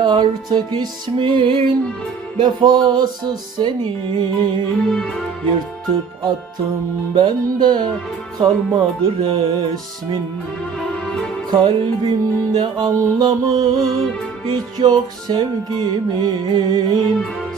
Artık ismin vefasız senin. Yırtıp attım bende kalmadı resmin. Kalbimde anlamı hiç yok sevgimin.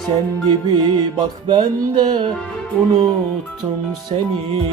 Sen gibi bak ben de unuttum seni.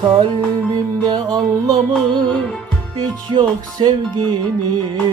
Kalbimde anlamı hiç yok sevginin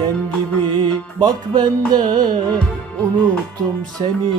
Sen gibi bak ben de unuttum seni.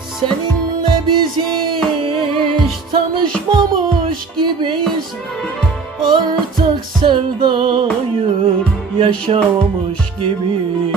Seninle biz hiç tanışmamış gibiyiz. Artık sevdayı yaşamış gibi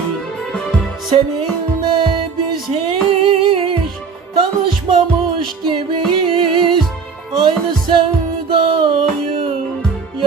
Seninle biz hiç tanışmamış gibiyiz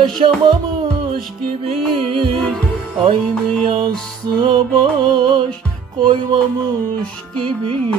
yaşamamış gibiyiz Aynı yastığa baş koymamış gibi.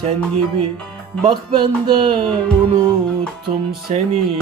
Sen gibi bak ben de unuttum seni.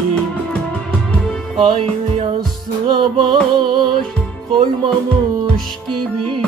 Aynı yastığa baş koymamış gibi.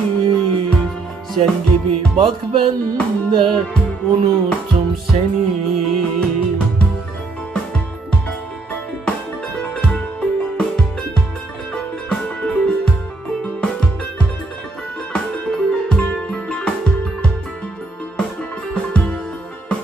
Sen gibi bak ben de unuttum seni